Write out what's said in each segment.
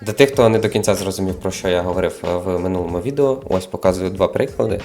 Для тих, хто не до кінця зрозумів, про що я говорив е, в минулому відео, ось показую два приклади.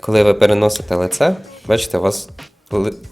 Коли ви переносите лице, бачите, у вас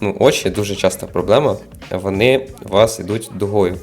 ну, очі дуже часто проблема, вони у вас йдуть дугою.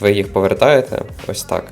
Ви їх повертаєте ось так.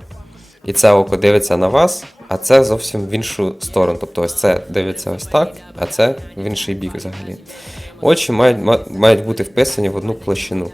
І це око дивиться на вас, а це зовсім в іншу сторону. Тобто ось це дивиться ось так, а це в інший бік взагалі. Очі мають, мають бути вписані в одну площину.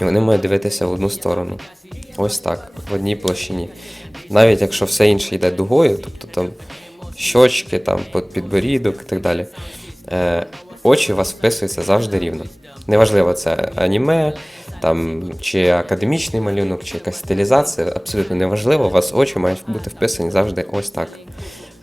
І вони мають дивитися в одну сторону. Ось так, в одній площині. Навіть якщо все інше йде дугою, тобто там щочки, там під- підборідок і так далі. Е, очі у вас вписуються завжди рівно. Неважливо, це аніме, там, чи академічний малюнок, чи якась стилізація, абсолютно неважливо. У вас очі мають бути вписані завжди ось так.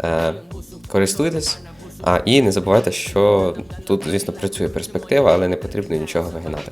Е, користуйтесь. А, і не забувайте, що тут, звісно, працює перспектива, але не потрібно нічого вигинати.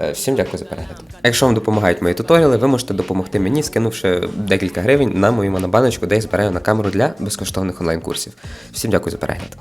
Е, Всім дякую за перегляд. Якщо вам допомагають мої туторіали, ви можете допомогти мені, скинувши декілька гривень на мою монобаночку, де я збираю на камеру для безкоштовних онлайн-курсів. Всім дякую за перегляд.